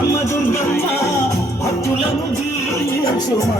అమ్మ దుర్గమ్మ భక్తులను జీవించుమా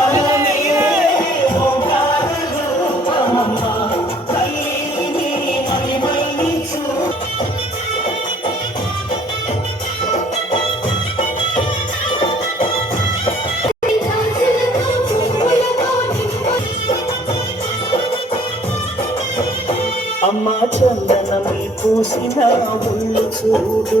చందనమి పూసిన ఒళ్ళు చూడు.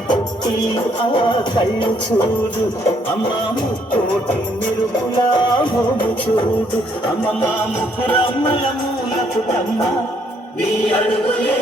పుట్టి ఆ కళ్ళు చూడు. అమ్మ ముక్కోటి మెరుపులా మోము చూడు. అమ్మ మా ముఖరమ్మల మూలకు కమ్మ. నీ అడుగులే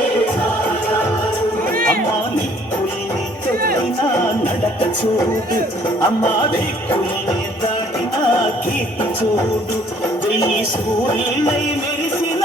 అమ్మ నిప్పుల్ని తొక్కిన నడక చూడు. అమ్మ దిక్కుల్ని దాటిన కీర్తి చూడు. వెయ్యి సూర్యులై మెరిసిన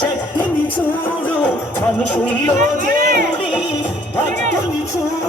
శక్తిని చూడు. మనుషుల్లో దేవుడి భక్తుని చూడు.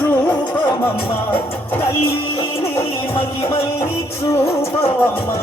రూపమమ్మ తల్లిని మహిమల్ని చూపవమ్మా.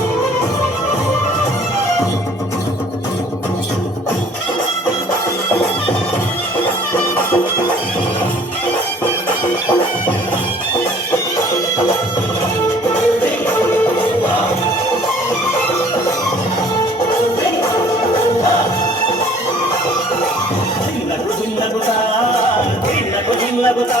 చిన్నగు చిన్నగుతా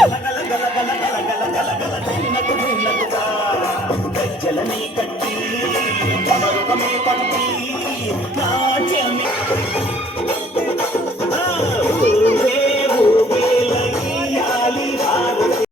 గల గల గల గల గల గల గల చిన్నగు చిన్నగుతా గజ్జలని కట్టి కమరుకమే పట్టి నాట్యమే ఆ, ఊగే ఊగే లగియాలి భారతి.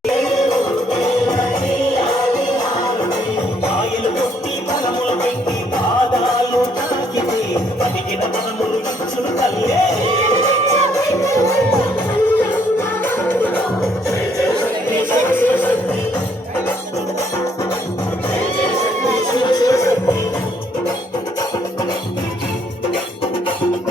కాయలు కొట్టి బలములు పెట్టి పాదాలు తాకితే పదిగిన మనములు ఇచ్చును తల్లే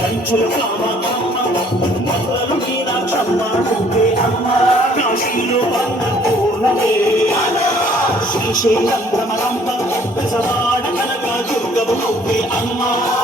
కంచులు కామ మొదలు మీనాక్షమ్మ నువ్వే అమ్మ కాశీలో అన్నపూర్ణమే శ్రీశైలం భ్రమరంభ విజవాడ కనక దుర్గము నువ్వే అమ్మ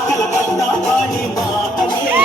కలకత్తా కాళీ మాతవే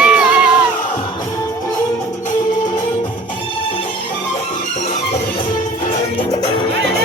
నరకుని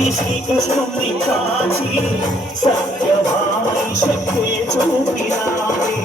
హతమార్చి శ్రీకృష్ణుని కాచి సత్యభామై శక్తి చూపినావే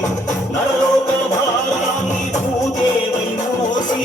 నరలోక భారాన్ని భూదేవై మోసి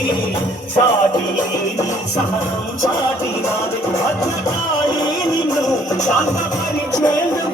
సాటి సహనం చాటినాది భద్రకాళి నిన్ను శాంతపరిచేందుకు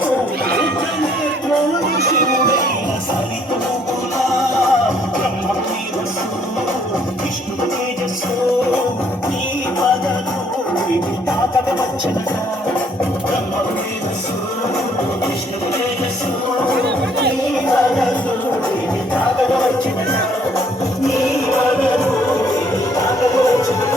我先走